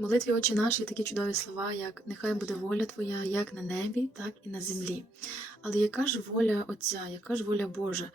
Молитві Отче наш є такі чудові слова, як нехай буде воля Твоя, як на небі, так і на землі. Але яка ж воля Отця, яка ж воля Божа?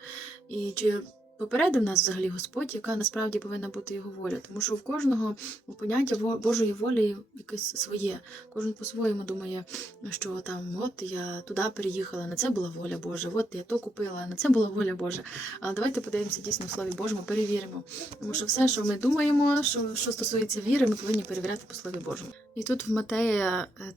І чи попередив нас взагалі Господь, яка насправді повинна бути його воля? Тому що в кожного поняття Божої волі якесь своє. Кожен по-своєму думає, що там от я туди переїхала, на це була воля Божа, от я то купила, на це була воля Божа. Але давайте подивимося дійсно в Слові Божому, перевіримо. Тому що все, що ми думаємо, що, що стосується віри, ми повинні перевіряти по Слові Божому. І тут в Матея е,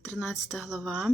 13 глава,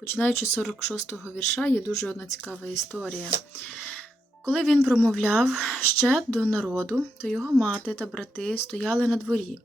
починаючи з 46-го вірша, є дуже одна цікава історія. Коли він промовляв ще до народу, то його мати та брати стояли на дворі,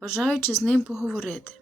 бажаючи з ним поговорити.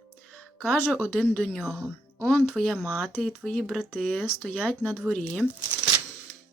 Каже один до нього: Он твоя мати і твої брати стоять на дворі,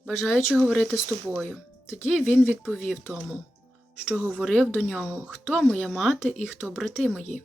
бажаючи говорити з тобою. Тоді він відповів тому, що говорив до нього, хто моя мати і хто брати мої.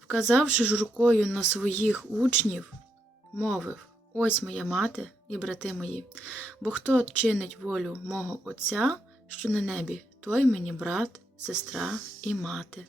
Вказавши ж рукою на своїх учнів, мовив: Ось моя мати і брати мої. Бо хто чинить волю мого Отця, що на небі, той мені брат, сестра і мати.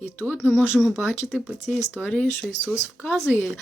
І тут ми можемо бачити по цій історії, що Ісус вказує,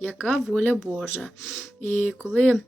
яка воля Божа. І коли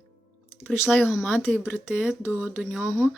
прийшла його мати і брати до, до нього,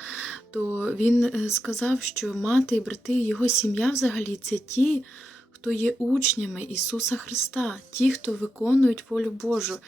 то він е, сказав, що мати і брати, його сім'я взагалі це ті, хто є учнями Ісуса Христа, ті, хто виконують волю Божу.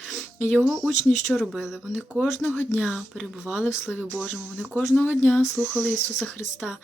І його учні що робили? Вони кожного дня перебували в Слові Божому, вони кожного дня слухали Ісуса Христа,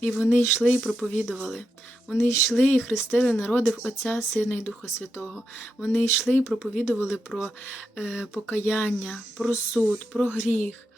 і вони йшли і проповідували. Вони йшли і хрестили народи Отця, Сина і Духа Святого. Вони йшли і проповідували про е, покаяння, про суд, про гріх,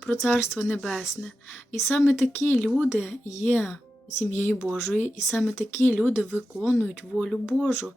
про Царство Небесне. І саме такі люди є сім'єю Божою, і саме такі люди виконують волю Божу.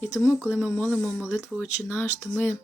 І тому, коли ми молимо молитву «Отче наш, то ми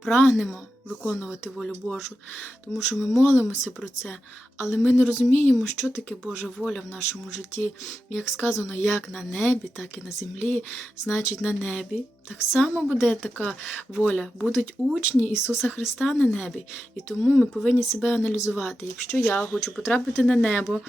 прагнемо виконувати волю Божу, тому що ми молимося про це, але ми не розуміємо, що таке Божа воля в нашому житті. Як сказано, як на небі, так і на землі, значить на небі. Так само буде така воля, будуть учні Ісуса Христа на небі. І тому ми повинні себе аналізувати. Якщо я хочу потрапити на небо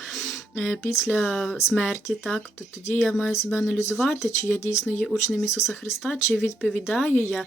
е, після смерті, так, то тоді я маю себе аналізувати, чи я дійсно є учнем Ісуса Христа, чи відповідаю я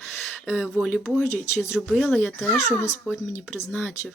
е, волі Божій, чи зробила я те, що Господь мені призначив.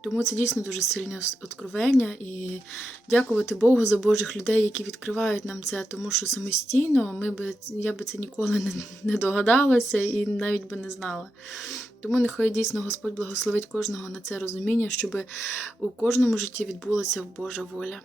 Тому це дійсно дуже сильне откровення і дякувати Богу за Божих людей, які відкривають нам це, тому що самостійно ми би, я би це ніколи не, не догадалася і навіть би не знала. Тому нехай дійсно Господь благословить кожного на це розуміння, щоб у кожному житті відбулася Божа воля.